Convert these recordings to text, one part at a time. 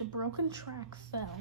the broken track fell,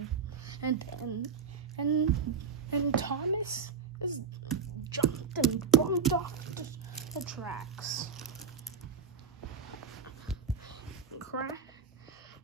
and and and and Thomas is jumped and bumped off the, the tracks.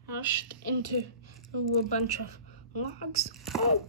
Crashed into a bunch of logs. Oh,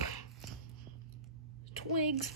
twigs.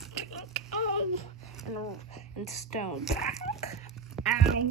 Oh, and, and stone. Ow.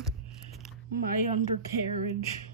My undercarriage.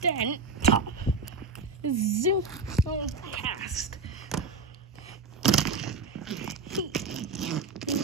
Then, zoom. He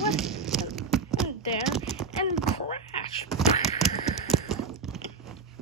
went there and crashed.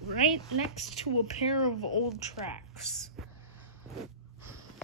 Right next to a pair of old tracks.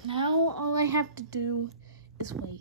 Now all I have to do is wait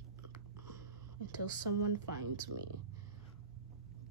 until someone finds me.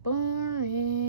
Boring.